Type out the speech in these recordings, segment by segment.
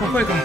怖いかも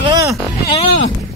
ああ。